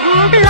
love.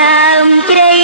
ដើមជ្រៃ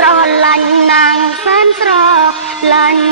ស្រឡាញ់នាងសែនស្រឡាញ់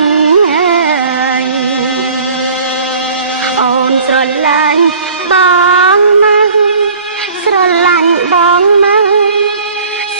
ហើយអូនស្រឡាញ់បងណាស់ស្រឡាញ់បងណាស់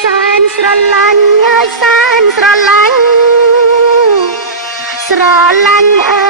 សែនស្រឡាញ់ហើយសែនស្រឡាញ់ស្រឡាញ់អើ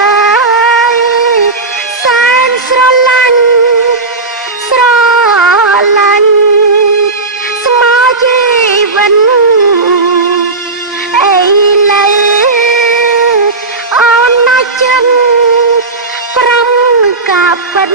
ការពិត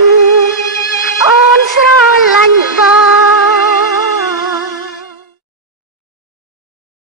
អូនស្រឡាញ់បង